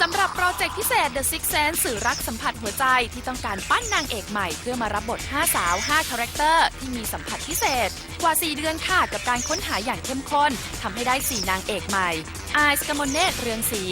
สำหรับโปรเจกต์พิเศษ The Six Sense สื่อรักสัมผัสหัวใจที่ต้องการปั้นนางเอกใหม่เพื่อมารับบท 5 สาว 5 คาแรคเตอร์ ที่มีสัมผัสพิเศษ กว่า 4 เดือนค่ะกับการค้นหาอย่างเข้มข้นทำให้ได้ 4 นางเอกใหม่อายสกมลเนตเรืองศรี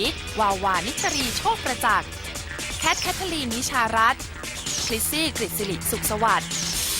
วาวานิชรีโชคประจักษ์แคทแคทเธอรีนนิชารัตคลิซซี่กฤษสิริสุขสวัสดิ์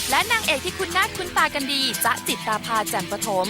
และนางเอกที่คุณหน้าคุ้นตากันดีจ๊ะจิตตาภาแจ่มปฐม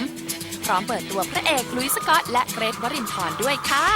พร้อมเปิดตัวพระเอกลุยส์สกอต และเกรทวรินทร์ด้วยค่ะ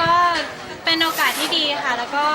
ก็เป็นโอกาสที่ดีค่ะ แล้วก็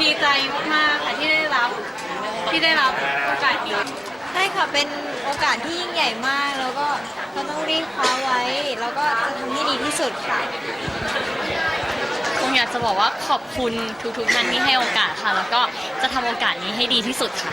ดีใจมากๆค่ะที่ได้รับที่ได้รับโอกาสนี้ใช่ค่ะเป็นโอกาสที่ยิ่งใหญ่มากแล้วก็เราต้องรีบคว้าไว้แล้วก็จะทำให้ดีที่ สุดค่ะ คงอยากจะบอกว่าขอบคุณทุกๆท่านที่ให้โอกาสค่ะ แล้วก็จะทำโอกาสนี้ให้ดีที่สุดค่ะ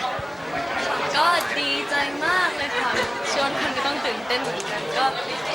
ก็ดีใจมากเลยค่ะเชื่อว่าทุกคนก็ต้องตื่นเต้นเหมือนกัน ก็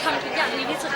ทำทุกอย่างดีที่สุด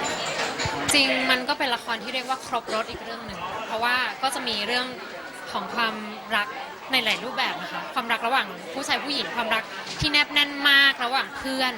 จริงมันก็เป็นละครที่เรียกว่าครบรถอีกเรื่องหนึ่ง เพราะว่าก็จะมีเรื่องของความรักในหลายรูปแบบนะคะ ความรักระหว่างผู้ชายผู้หญิงความรักที่แนบแน่นมากระหว่างเพื่อน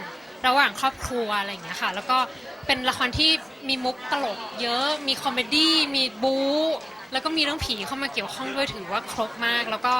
ระหว่างครอบครัวอะไรอย่างเงี้ยค่ะ แล้วก็เป็นละครที่ มีมุกตลกเยอะ มีคอมเมดี้ มีบู๊ แล้วก็มีเรื่องผีเข้ามาเกี่ยวข้องด้วยถือว่าครบมาก แล้วก็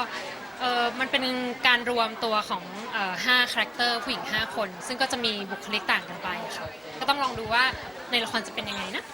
เออมันเป็นการรวมตัวของเอ่อห้าคาแรคเตอร์ผู้หญิง 5 คน ซึ่งก็จะมีบุคลิกต่างกันไปค่ะ ก็ต้องลองดูว่าในละครจะเป็นยังไงนะ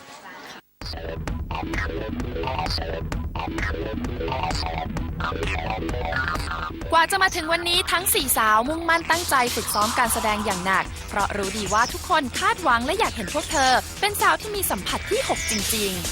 กว่าจะมาถึงวันนี้ทั้ง4สาวมุ่งมั่นตั้งใจฝึกซ้อมการแสดงอย่างหนัก เพราะรู้ดีว่าทุกคนคาดหวังและอยากเห็นพวกเธอ เป็นสาวที่มีสัมผัสที่ 6 จริง ๆ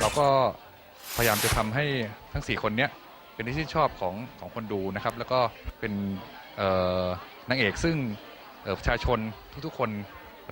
เราก็พยายามจะทำให้ทั้ง 4 คนเนี้ยเป็นที่ชื่นชอบของของคนดูนะครับ แล้วก็เป็นนางเอกซึ่งประชาชนทุกๆคน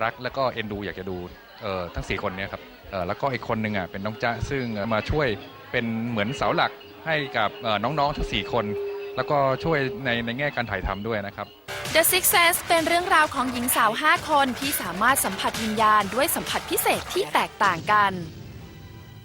รักแล้วก็เอ็นดูอยากจะดูเอ่อทั้ง 4 คนเนี้ยครับเอ่อแล้วก็อีกคนหนึ่งอะเป็นน้องจ๊ะซึ่งมาช่วยเป็นเหมือนเสาหลักให้กับเอ่อน้องๆทั้ง 4 คน แล้วก็ช่วยในในแง่การถ่ายทำด้วยนะครับ The Six Sense เป็นเรื่องราวของหญิงสาว 5 คนที่สามารถสัมผัสวิญญาณด้วยสัมผัสพิเศษที่แตกต่างกัน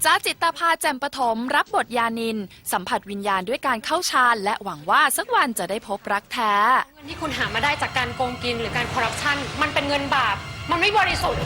จ้าจิตตาภาแจ่มปฐมรับบทยานิน สัมผัสวิญญาณด้วยการเข้าฌานและหวังว่าสักวันจะได้พบรักแท้เงินที่คุณหามาได้จากการโกงกินหรือการคอร์รัปชันมันเป็นเงินบาป มันไม่บริสุทธิ์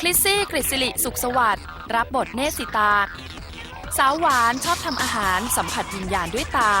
คลิซซี่กฤษสิริสุขสวัสดิ์รับบทเนตรสิตา สาวหวานชอบทำอาหารสัมผัสวิญญาณด้วยตา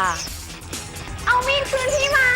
เอามีดคืนพี่มา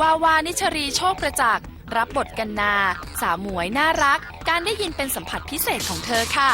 วาวานิชรีโชคประจักษ์รับบทกันนา สาวหมวยน่ารัก การได้ยินเป็นสัมผัสพิเศษของเธอค่ะ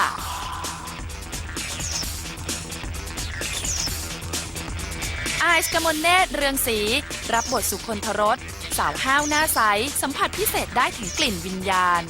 ไอซ์กมลเนตรเรืองศรีรับบทสุคนทรสสาวห้าวหน้าใส สัมผัสพิเศษได้ถึงกลิ่นวิญญาณ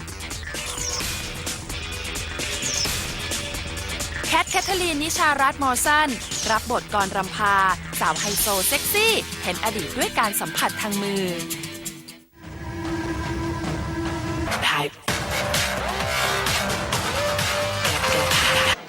แคทแคทเธอรีนนิชารัตน์มอร์สันรับบทกรรำพา สาวไฮโซเซ็กซี่ เห็นอดีตด้วยการสัมผัสทางมือ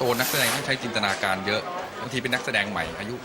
ตัวนักแสดงต้องใช้จินตนาการเยอะบางทีเป็นนักแสดงใหม่อายุ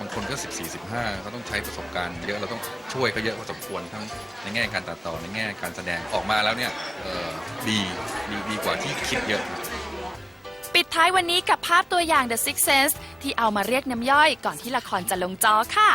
บางคนก็ 14 15เขาต้องใช้ประสบการณ์เยอะเราต้องช่วยเขาเยอะพอสมควรทั้งในแง่การตัดต่อในแง่การแสดงออกมาแล้วเนี่ยดีดีดีกว่าที่คิดเยอะปิดท้ายวันนี้กับภาพตัวอย่าง The Six Sense ที่เอามาเรียกน้ำย่อยก่อนที่ละครจะลงจอค่ะ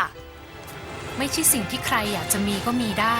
ไม่ใช่สิ่งที่ใครอยากจะมีก็มีได้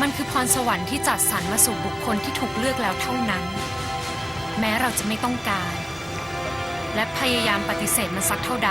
มันคือพรสวรรค์ที่จัดสรรมาสู่บุคคลที่ถูกเลือกแล้วเท่านั้น แม้เราจะไม่ต้องการ และพยายามปฏิเสธมันสักเท่าใด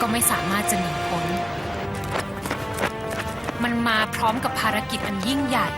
ก็ไม่สามารถจะหนีพ้น มันมาพร้อมกับภารกิจอันยิ่งใหญ่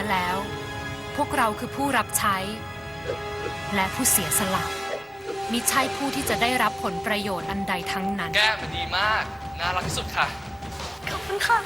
แท้แล้ว พวกเราคือผู้รับใช้ และผู้เสียสละมิใช่ผู้ที่จะได้รับผลประโยชน์อันใดทั้งนั้น แก้มมันดีมาก น่ารักที่สุดค่ะ ขอบคุณค่ะ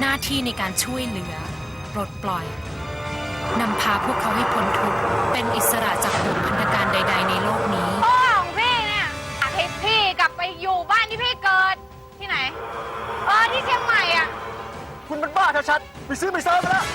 หน้าที่ในการช่วยเหลือปลดปล่อย นำพาพวกเขาให้พ้นทุกข์เป็นอิสระจากบ่วงพันธการใด ๆ ในโลกนี้ พ่อของพี่เนี่ยอยากให้พี่กลับไปอยู่บ้านที่พี่เกิดที่ไหน เออที่เชียงใหม่อะ คุณเป็นบ้าชัดๆไปซื้อไปเซิร์ฟมาแล้ว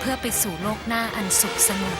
เพื่อไปสู่โลกหน้าอันสุขสงบ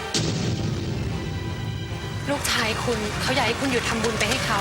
ลูกชายคุณเขาอยากให้คุณหยุดทำบุญไปให้เขา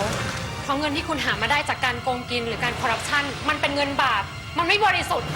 เพราะเงินที่คุณหามาได้จากการโกงกินหรือการคอร์รัปชันมันเป็นเงินบาป มันไม่บริสุทธิ์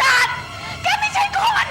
จารณ์แกไม่ใช่คน